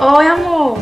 Oi, amor.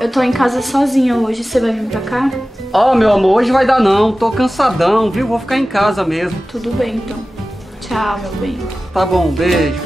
Eu tô em casa sozinha hoje, você vai vir pra cá? Ó, oh, meu amor, hoje vai dar não, tô cansadão, viu? Vou ficar em casa mesmo. Tudo bem, então. Tchau, meu bem. Tá bom, beijo.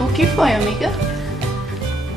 O que foi, amiga?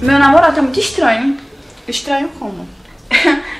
Meu namorado tá muito estranho. Estranho como?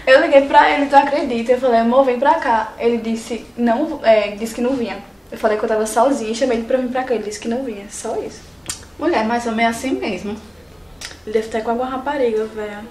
Eu liguei pra ele, tu acredita? Eu falei, amor, vem pra cá. Ele disse, não, é, disse que não vinha. Eu falei que eu tava sozinha, chamei ele pra vir pra cá. Ele disse que não vinha, só isso. Mulher, mas homem é assim mesmo. Ele deve estar com alguma rapariga, velho.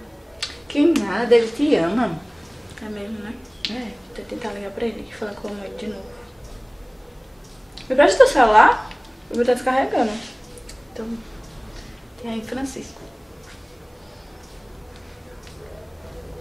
Que nada, ele te ama. É mesmo, né? É. Vou tentar ligar pra ele e falar com ele de novo. Me presta teu celular? Eu vou estar descarregando. Então, tem aí Francisco.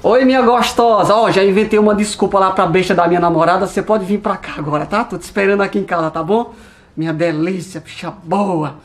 Oi, minha gostosa. Ó, já inventei uma desculpa lá pra besta da minha namorada. Você pode vir pra cá agora, tá? Tô te esperando aqui em casa, tá bom? Minha delícia, bicha boa.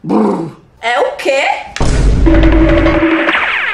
Brrr. É o quê?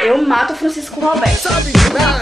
Eu mato o Francisco Roberto. Sabe de nada.